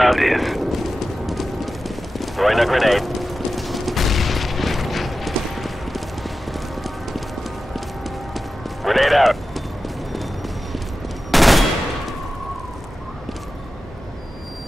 how it is. Throwing a grenade. Grenade out.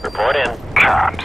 Report in. Can't.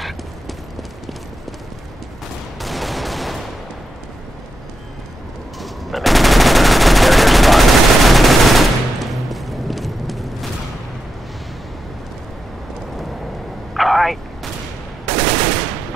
Let me.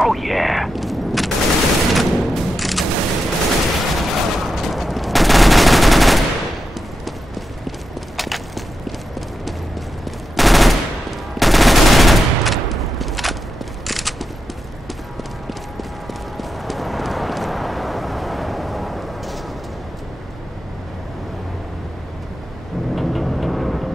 Oh, yeah.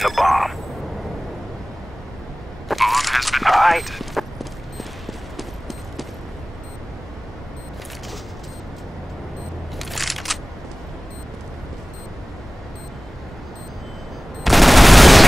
Setting the bomb. Bomb has been Hi.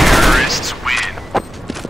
Terrorists win.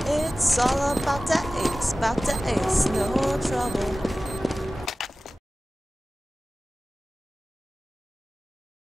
It's all about the ace, about the ace, no trouble.